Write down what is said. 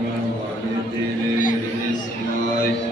Krishna, Hare life.